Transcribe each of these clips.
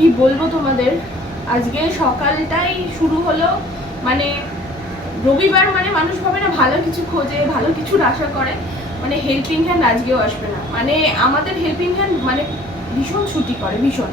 কি বলব তোমাদের? আজকে সকালটাই শুরু হলো মানে রবিবার মানে মানুষ ভাবে না ভালো কিছু খোঁজে, ভালো কিছুর আশা করে মানে হেল্পিং হ্যান্ড আজকেও আসবে না। মানে আমাদের হেল্পিং হ্যান্ড মানে ভীষণ ছুটি করে, ভীষণ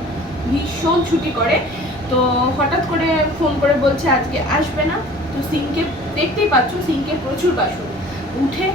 ভীষণ ছুটি করে। তো হঠাৎ করে ফোন করে বলছে আজকে আসবে না। তো সিঙ্কে দেখতেই পাচ্ছ, সিঙ্কে প্রচুর বাসন। উঠে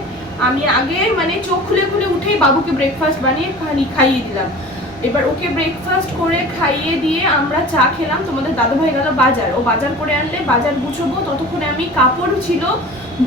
আমি আগে মানে চোখ খুলে খুলে উঠেই বাবুকে ব্রেকফাস্ট বানিয়ে খাইয়ে দিলাম। এবার ওকে ব্রেকফাস্ট করে খাইয়ে দিয়ে আমরা চা খেলাম। তোমাদের দাদাভাই গেল বাজার। ও বাজার করে আনলে বাজার গুছবো। ততক্ষণে আমি কাপড় ছিল,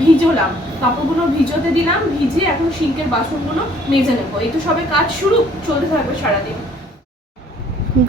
ভিজোলাম। কাপড়গুলো ভিজোতে দিলাম, ভিজে এখন সিঙ্কের বাসনগুলো মেজে নেব। এই তো সবে কাজ শুরু, চলতে থাকবে সারাদিন।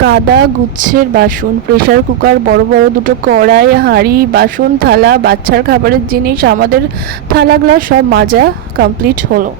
গাদা গুচ্ছের বাসন প্রেশার কুকার বড় বড় দুটো কড়াই, হাঁড়ি, বাসন, থালা, বাচ্চার খাবারের জিনিস, আমাদের থালা গ্লাস সব মাজা কমপ্লিট হলো।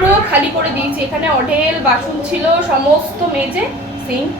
পুরো খালি করে দিয়েছি। এখানে অঢেল, বাসন ছিল, সমস্ত মেজে সিঙ্ক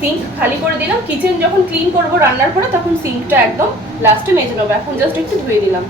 সিঙ্ক খালি করে দিলাম। কিচেন যখন ক্লিন করব রান্নার পরে তখন সিঙ্কটা একদম লাস্টে মেজে নেব। এখন জাস্ট একটু ধুয়ে দিলাম।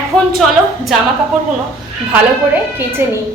এখন চলো জামা কাপড়গুলো ভালো করে কেচে নিই।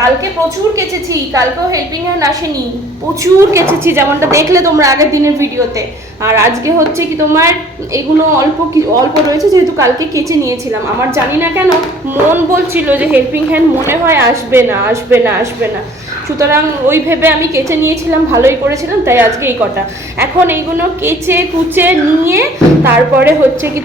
কালকে প্রচুর কেচেছি, কালকেও হেল্পিং হ্যান্ড আসেনি। প্রচুর কেচেছি, যেমনটা দেখলে তোমরা আগের দিনের ভিডিওতে। আর আজকে হচ্ছে কি তোমার, এগুলো অল্প অল্প রয়েছে, যেহেতু কালকে কেচে নিয়েছিলাম। আমার জানি না কেন, মন বলছিল যে হেল্পিং হ্যান্ড মনে হয় আসবে না আসবে না আসবে না। সুতরাং ওই ভেবে আমি কেচে নিয়েছিলাম, ভালোই করেছিলাম, তাই আজকে এই কটা। এখন এইগুলো কেচে, কুচে নিয়ে তারপরে হচ্ছে কি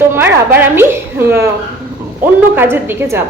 তোমার আবার আমি অন্য কাজের দিকে যাব।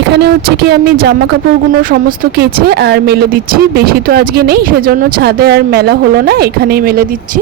এখানে হচ্ছে কি আমি জামা কাপড়গুলো সমস্ত কেচে আর মেলে দিচ্ছি। বেশি তো আজকে নেই, সেজন্য ছাদে আর মেলা হলো না, এখানেই মেলে দিচ্ছি।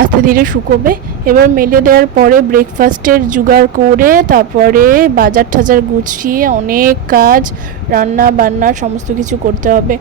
আস্তে ধীরে শুকোবে। এবার মেলে দেওয়ার পরে ব্রেকফাস্টের জোগাড় করে, তারপরে বাজার টাজার গুছিয়ে অনেক কাজ রান্না বান্না সমস্ত কিছু করতে হবে।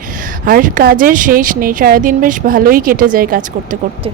আর কাজের শেষ নেই, সারাদিন বেশ ভালোই কেটে যায় কাজ করতে করতে।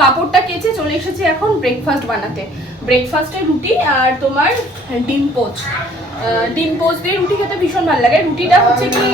কাপড়টা কেচে চলে এসেছি এখন ব্রেকফাস্ট বানাতে। ব্রেকফাস্টে রুটি আর তোমার ডিম পোচ। ডিম পোচ দিয়ে রুটি খেতে ভীষণ ভালো লাগে। রুটিটা হচ্ছে কি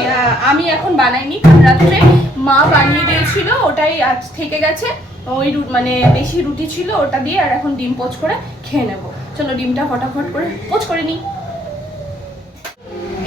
আমি এখন বানাইনি। রাত্রে মা বানিয়ে দিয়েছিল, ওটাই আজ থেকে গেছে। ওই মানে বেশি রুটি ছিল, ওটা দিয়ে আর এখন ডিম পোচ করে খেয়ে নেব। চলো ডিমটা ফটাফট করে পোচ করে নিই।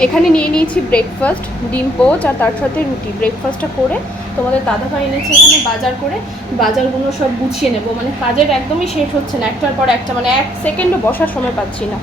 এখানে নিয়ে নিয়েছি ব্রেকফাস্ট ডিম পোচ আর তার সাথে রুটি। ব্রেকফাস্টটা করে তোমাদের দাদা ভাই এনেছে এখানে বাজার করে। বাজারগুলো সব গুছিয়ে নেব। মানে কাজের একদমই শেষ হচ্ছে না। একটার পর একটা মানে এক সেকেন্ডও বসার সময় পাচ্ছি না।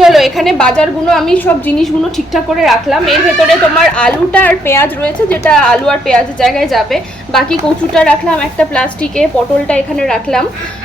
চলো, এখানে বাজারগুলো আমি সব জিনিসগুলো ঠিকঠাক করে রাখলাম। এর ভেতরে তোমার আলুটা আর পেঁয়াজ রয়েছে, যেটা আলু আর পেঁয়াজের জায়গায় যাবে। বাকি কচুটা রাখলাম, একটা প্লাস্টিকে, পটলটা এখানে রাখলাম।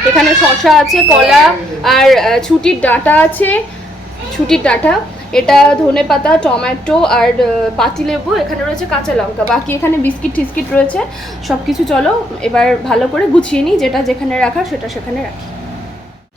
এখানে শশা আছে, কলা, আর ছুটির ডাঁটা আছে। ছুটির ডাঁটা, এটা ধনে পাতা, টমেটো, আর পাতিলেবু, এখানে রয়েছে কাঁচা লঙ্কা। বাকি এখানে বিস্কিট টিস্কিট রয়েছে। সব কিছু চলো, এবার ভালো করে গুছিয়ে নিই, যেটা যেখানে রাখা সেটা সেখানে রাখি।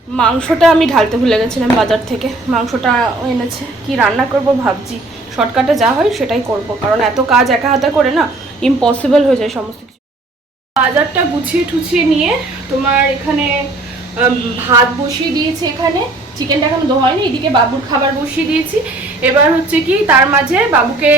মাংসটা আমি ঢালতে ভুলে গেছিলাম বাজার থেকে। মাংসটা এনেছে। কি রান্না করব ভাবছি। শর্টকাটে যা হয় সেটাই করব। কারণ এত কাজ একা হাতে করে না ইম্পসিবল হয়ে যায় সমস্ত কিছু। বাজারটা গুছিয়ে টুছিয়ে নিয়ে তোমার এখানে ভাত বসিয়ে দিয়েছে এখানে। চিকেনটা এখন হয়নি, এদিকে বাবুর খাবার বসিয়ে দিয়েছি। এবার হচ্ছে কি, তার মাঝে বাবুকে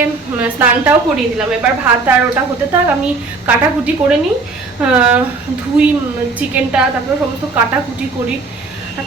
স্নানটাও করিয়ে দিলাম। এবার ভাত আর ওটা হতে থাক, আমি কাটাকুটি করে নিই। ধুই চিকেনটা, তারপরে সমস্ত কাটাকুটি করি।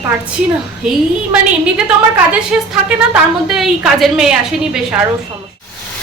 পারছি না। এই মানে এমনিতে তো আমার কাজের শেষ থাকে না, তার মধ্যে এই কাজের মেয়ে আসেনি, বেশ আরও সমস্যা।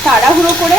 তাড়াহুড়ো করে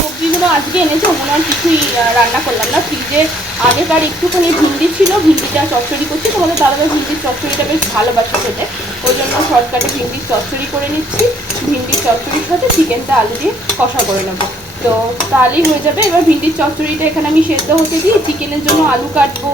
সবজিগুলো আজকে এনেছে, ওগুলো আর কিছুই রান্না করলাম না। ফ্রিজে আগেকার একটুখানি ভিন্ডি ছিল ভিন্ডিটা চচ্চড়ি করছি, তোমাদের দাদা ভিন্ডির চচ্চড়িটা বেশ ভালোবাসা খেতে। ওই জন্য শর্টকাটে ভিন্ডির চচ্চড়ি করে নিচ্ছি। ভিন্ডির চচ্চড়ির সাথে চিকেনটা আলু দিয়ে কষা করে নেব। তো তাহলেই হয়ে যাবে। এবার ভিন্ডির চচ্চড়িটা এখানে আমি সেদ্ধ হতে দিই। চিকেনের জন্য আলু কাটবো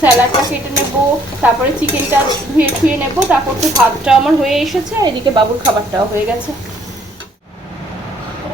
স্যালাডটা কেটে নেব তারপরে চিকেনটা ধুয়ে ধুয়ে নেব। তারপর তো ভাতটা আমার হয়ে এসেছে এদিকে বাবুর খাবারটাও হয়ে গেছে।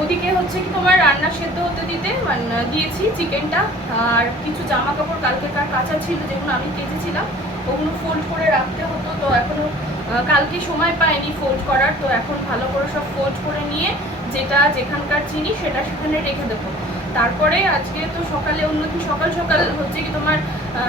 ওদিকে হচ্ছে কি তোমার রান্না সেদ্ধ হতে দিতে মানে দিয়েছি চিকেনটা। আর কিছু জামা কাপড় কালকে কার কাঁচা ছিল যেগুলো আমি কেচেছিলাম ওগুলো ফোল্ড করে রাখতে হতো। তো এখনও আহ, কালকে সময় পাইনি ফোল্ড করার। তো এখন ভালো করে সব ফোল্ড করে নিয়ে যেটা যেখানকার চিনি সেটা সেখানে রেখে দেবো। তারপরে আজকে তো সকালে অন্যদিন সকাল সকাল হচ্ছে কি তোমার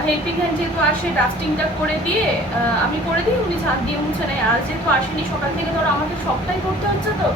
হেল্পিং হ্যান্ড যেহেতু আসে ডাস্টিংটা করে দিয়ে আমি করে দিই, উনি ছাদ দিয়ে মুছে নেয়। আজ যেহেতু আসেনি সকাল থেকে, ধরো আমাকে সবটাই করতে হচ্ছে তো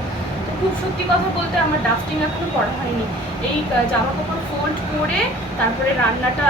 তো খুব সত্যি কথা বলতে আমার ডাস্টিং এখনও করা হয়নি। এই জামা কাপড় ফোল্ড করে, তারপরে রান্নাটা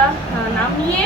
নামিয়ে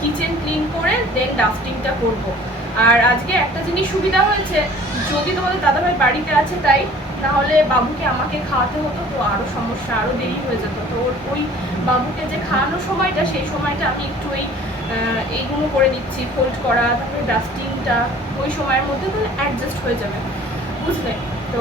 কিচেন ক্লিন করে দেন ডাস্টিংটা করব। আর আজকে একটা জিনিস সুবিধা হয়েছে, যদি তোমাদের দাদাভাই বাড়িতে আছে তাই তাহলে বাবুকে আমাকে খাওয়াতে হতো, তো আরও সমস্যা আরও দেরি হয়ে যেত। তো ওর ওই বাবুকে যে খাওয়ানোর সময়টা, সেই সময়টা আমি একটু ওই এইগুলো করে দিচ্ছি ফোল্ড করা, তারপরে ডাস্টিংটা ওই সময়ের মধ্যে তাহলে অ্যাডজাস্ট হয়ে যাবে, বুঝলে? তো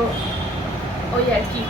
ওই আর কি।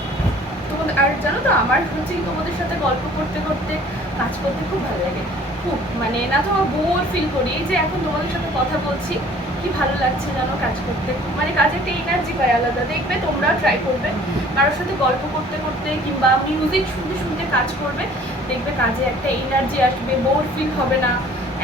তোমাদের, আর জানো তো, আমার হচ্ছে তোমাদের সাথে গল্প করতে করতে, কাজ করতে খুব ভালো লাগে। খুব মানে না তো বোর ফিল করি যে এখন তোমাদের সাথে কথা বলছি, কি ভালো লাগছে জানো কাজ করতে? মানে কাজে একটা এনার্জি পাই আলাদা। দেখবে তোমরা ট্রাই করবে। কারোর সাথে গল্প করতে করতে কিংবা মিউজিক শুনতে শুনতে কাজ করবে, দেখবে কাজে একটা এনার্জি আসবে বোর ফিল হবে না,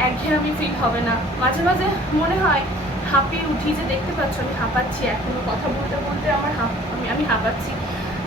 একঘেয়েমি ফিল হবে না। মাঝে মাঝে মনে হয়, হাঁপিয়ে উঠি যে দেখতে পাচ্ছ, আমি হাঁপাচ্ছি, এখনও কথা বলতে বলতে আমার হাঁপ, আমি আমি হাঁপাচ্ছি।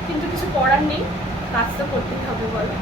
কিন্তু কিছু করার নেই, কাজ তো করতেই হবে বলো।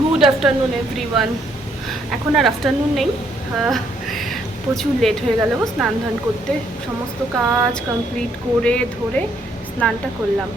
গুড আফটারনুন এভরিওয়ান এখন আর আফটারনুন নেই। প্রচুর লেট হয়ে গেল স্নান ধান করতে। সমস্ত কাজ কমপ্লিট করে ধরে স্নানটা করলাম।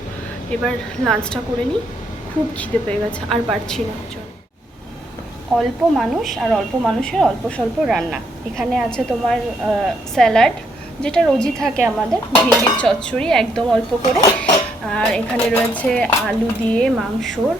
এবার লাঞ্চটা করে নিই। খুব খিদে পেয়ে গেছে, আর পারছি না। চল। অল্প মানুষ আর অল্প মানুষের অল্প স্বল্প রান্না। এখানে আছে তোমার স্যালাড যেটা রোজই থাকে আমাদের, ভেন্ডির চচ্চড়ি একদম অল্প করে। আর এখানে রয়েছে আলু দিয়ে মাংসর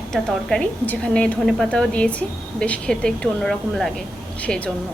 একটা তরকারি, যেখানে ধনেপাতাও দিয়েছি। বেশ খেতে একটু অন্যরকম লাগে সেই জন্য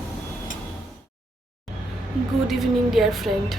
গুড ইভিনিং ডিয়ার ফ্রেন্ড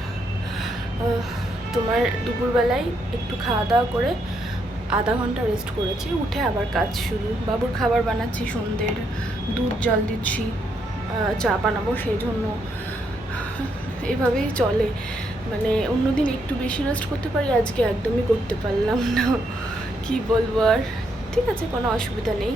তোমার দুপুরবেলায় একটু খাওয়া দাওয়া করে আধা ঘণ্টা রেস্ট করেছি, উঠে আবার কাজ শুরু। বাবুর খাবার বানাচ্ছি, সন্ধ্যের দুধ জল দিচ্ছি চা বানাবো সেই জন্য এভাবেই চলে। মানে অন্যদিন একটু বেশি রেস্ট করতে পারি, আজকে একদমই করতে পারলাম না। কি বলব আর? ঠিক আছে কোনো অসুবিধা নেই।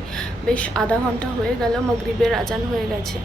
বেশ আধা ঘণ্টা হয়ে গেল মগরিবের আজান হয়ে গেছে।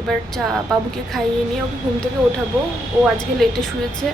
এবার চা বাবুকে খাইয়ে নিয়ে ওকে ঘুম থেকে ওঠাবো। ও আজকে লেটে শুয়েছে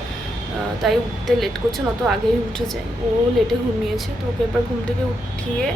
তাই উঠতে লেট করছে না তো আগেই উঠে যায়। ও লেটে ঘুমিয়েছে তো ওকে এবার ঘুম থেকে উঠিয়ে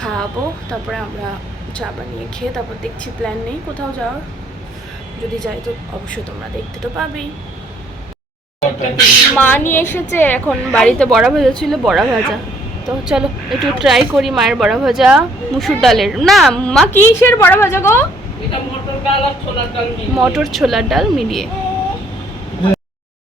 খাওয়াবো। তারপরে আমরা চা বানিয়ে খেয়ে তারপর দেখছি প্ল্যান নেই কোথাও যাওয়ার। যদি যাই তো অবশ্যই তোমরা দেখতে তো পাবেই। মা নিয়ে এসেছে এখন বাড়িতে বড়া ভাজা ছিল বড়া ভাজা। তো চলো একটু ট্রাই করি মায়ের বড়া ভাজা মুসুর ডালের। না মা কিসের বড়া ভাজা গো? মটর ছোলার ডাল মিলিয়ে। মটর ছোলার ডাল মিলিয়ে।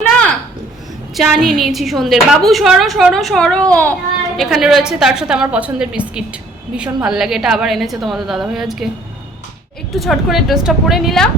না চা নিয়ে নিয়েছি সন্ধ্যের। বাবু সরো সরো সরো। এখানে রয়েছে তার সাথে আমার পছন্দের বিস্কিট। ভীষণ ভালো লাগে এটা আবার এনেছে তোমাদের দাদাভাই আজকে। একটু ছট করে ড্রেসটা পরে নিলাম।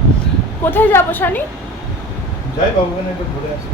কোথায় যাব সানি? যাই একটু ঘুরে আসি।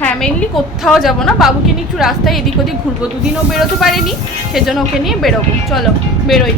হ্যাঁ মেনলি কোথাও যাব না বাবুকে নিয়ে একটু রাস্তায় এদিক ওদিক ঘুরবো দুদিনও বেরোতে পারেনি সেজন্য ওকে নিয়ে বেরোবো চলো বেরোই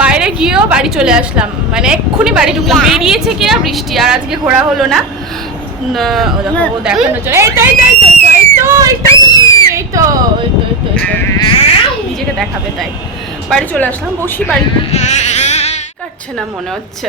বাইরে গিয়েও বাড়ি চলে আসলাম মানে এক্ষুনি বাড়ি ঢুকলাম বেরিয়েছে কিনা বৃষ্টি আর আজকে ঘোরা হলো না এই তো নিজেকে দেখাবে তাই বাড়ি চলে আসলাম বসি বাড়ি কাটছে না মনে হচ্ছে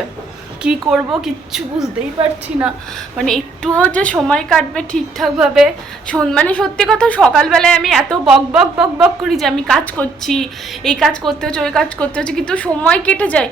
কি করব কিচ্ছু বুঝতেই পারছি না। মানে একটুও যে সময় কাটবে ঠিকঠাকভাবে মানে সত্যি কথা সকালবেলায় আমি এত বক বক বক বক করি যে আমি কাজ করছি এই কাজ করতে হচ্ছে ওই কাজ করতে হচ্ছে কিন্তু সময় কেটে যায়।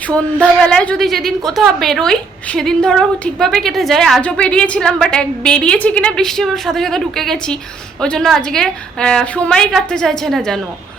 সন্ধ্যাবেলায় যদি যেদিন কোথাও বেরোই সেদিন ধরো ঠিকভাবে কেটে যায়। আজও বেরিয়েছিলাম বাট এক বেরিয়েছি কিনা বৃষ্টির সাথে সাথে ঢুকে গেছি। ওই জন্য আজকে আহ, সময়ই কাটতে চাইছে না উম,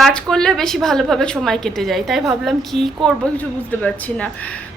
কাজ করলে বেশি ভালোভাবে সময় কেটে যায়। তাই ভাবলাম কি করব কিছু বুঝতে পারছি না।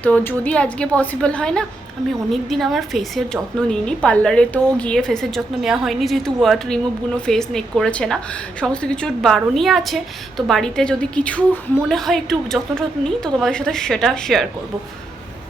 তো যদি আজকে পসিবল হয় না আমি অনেক দিন আমার ফেসের যত্ন নিইনি। পার্লারে তো গিয়ে ফেসের যত্ন নেওয়া হয়নি যেহেতু ওয়াট রিমুভগুলো ফেস নেক করেছে না। সমস্ত কিছুর বারণই আছে। তো বাড়িতে যদি কিছু মনে হয় একটু যত্ন টত্ন নিই তো তোমাদের সাথে সেটা শেয়ার করব।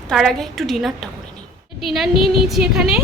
তার আগে একটু ডিনারটা করে নিই। ডিনার নিয়ে নিয়েছি এখানে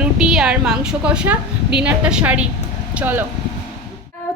রুটি আর মাংস কষা ডিনারটা সারি। চলো।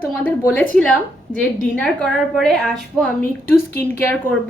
তোমাদের বলেছিলাম যে ডিনার করার পরে আসব, আমি একটু স্কিন কেয়ার করব।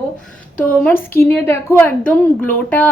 তো আমার স্কিনে দেখো একদম গ্লোটা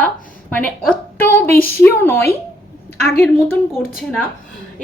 মানে অত বেশিও নয়, আগের মতন করছে না।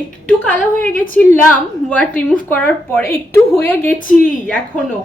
একটু কালো হয়ে গেছিলাম ওয়াট রিমুভ করার পরে একটু হয়ে গেছি এখনও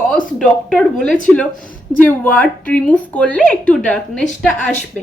কজ ডক্টর বলেছিল যে ওয়াট রিমুভ করলে একটু ডার্কনেসটা আসবে।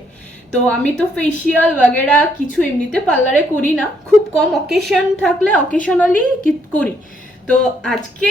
তো আমি তো ফেসিয়াল বাগেরা কিছু এমনিতে পার্লারে করি না, খুব কম অকেশন থাকলে অকেশনালি করি। তো আজকে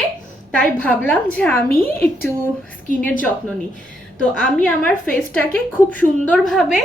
তাই ভাবলাম যে আমি একটু স্কিনের যত্ন নিই। তো আমি আমার ফেসটাকে খুব সুন্দরভাবে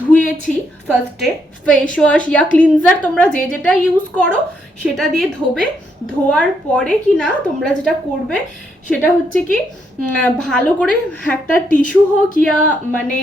ধুয়েছি ফার্স্টে ফেস ওয়াশ ইয়া ক্লিনজার তোমরা যে যেটা ইউজ করো, সেটা দিয়ে ধোবে। ধোয়ার পরে কি না তোমরা যেটা করবে সেটা হচ্ছে কি ভালো করে একটা টিস্যু হোক ইয়া মানে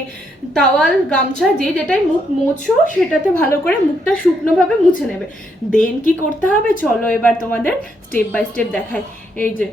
তাওয়াল, গামছা, যে যেটাই মুখ মোছো, সেটাতে ভালো করে মুখটা শুকনোভাবে মুছে নেবে। দেন কি করতে হবে? চলো এবার তোমাদের স্টেপ বাই স্টেপ দেখাই। এই যে,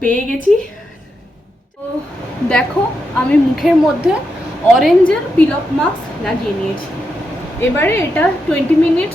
পেয়ে গেছি। তো দেখো, আমি মুখের মধ্যে অরেঞ্জের পিল অফ মাস্ক লাগিয়ে নিয়েছি। এবারে এটা টোয়েন্টি মিনিট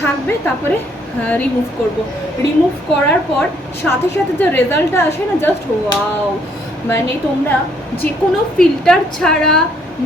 থাকবে, তারপরে রিমুভ করব। রিমুভ করার পর সাথে সাথে যে রেজাল্টটা আসে না জাস্ট ওয়াও মানে তোমরা যে কোনো ফিল্টার ছাড়া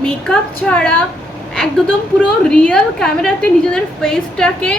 মেকআপ ছাড়া, একদম পুরো রিয়েল ক্যামেরাতে নিজেদের ফেসটাকে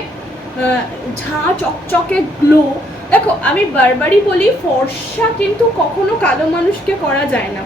ঝাঁ, চকচকে গ্লো দেখো, আমি বারবারই বলি, ফর্সা কিন্তু কখনো কালো মানুষকে করা যায় না।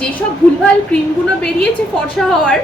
যেসব ভুলভাল ক্রিমগুলো বেরিয়েছে ফর্সা হওয়ার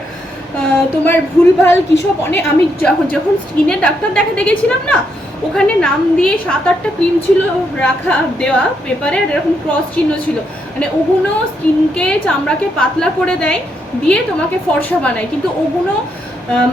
তোমার ভুলভাল কী সব অনেক আমি যখন যখন স্কিনের ডাক্তার দেখাতে গেছিলাম না, ওখানে নাম দিয়ে সাত আটটা ক্রিম ছিল রাখা দেওয়া পেপারে, আর এরকম ক্রস চিহ্ন ছিল। মানে ওগুলো স্কিনকে, চামড়াকে পাতলা করে দেয়, দিয়ে তোমাকে ফর্সা বানায়। কিন্তু ওগুলো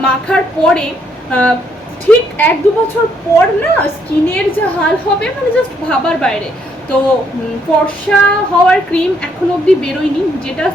মাখার পরে ঠিক এক দু বছর পর না স্কিনের যে হাল হবে মানে জাস্ট ভাবার বাইরে। তো ফর্সা হওয়ার ক্রিম এখন অবধি বেরোয়নি। যেটা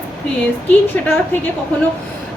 স্কিন, সেটা থেকে কখনো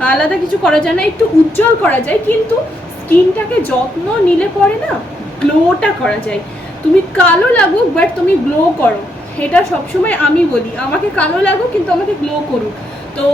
আলাদা কিছু করা যায় না, একটু উজ্জ্বল করা যায়, কিন্তু স্কিনটাকে যত্ন নিলে পরে না গ্লোটা করা যায়। তুমি কালো লাগুক, বাট তুমি গ্লো করো। এটা সবসময় আমি বলি, আমাকে কালো লাগুক, কিন্তু আমাকে গ্লো করুক। তো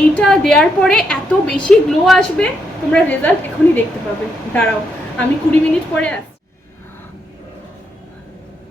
এইটা দেওয়ার পরে এত বেশি গ্লো আসবে, তোমরা রেজাল্ট এখনই দেখতে পাবে। দাঁড়াও, আমি কুড়ি মিনিট পরে আসছি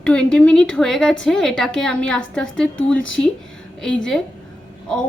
টোয়েন্টি মিনিট হয়ে গেছে, এটাকে আমি আস্তে আস্তে তুলছি। এই যে, ও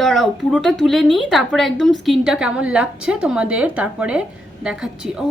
দাঁড়াও, পুরোটা তুলে নিই, তারপরে একদম স্কিনটা কেমন লাগছে তোমাদের, তারপরে দেখাচ্ছি। ও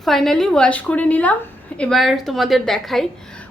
ফাইনালি ওয়াশ করে নিলাম, এবার তোমাদের দেখাই,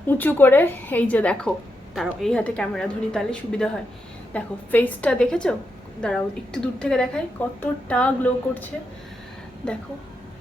উঁচু করে, এই যে দেখো, দাঁড়াও, এই হাতে ক্যামেরা ধরি তাহলে সুবিধা হয়। দেখো ফেসটা দেখেছ? দাঁড়াও, একটু দূর থেকে দেখাই, কতটা গ্লো করছে। দেখো,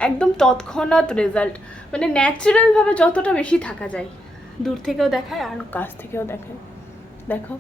একদম তৎক্ষণাৎ রেজাল্ট মানে ন্যাচারালভাবে যতটা বেশি থাকা যায়। দূর থেকেও দেখায়, আর কাছ থেকেও দেখায়। দেখো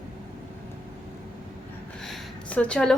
সো চলো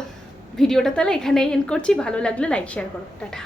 ভিডিওটা তাহলে এখানেই এন্ড করছি। ভালো লাগলে লাইক শেয়ার করো। টাটা।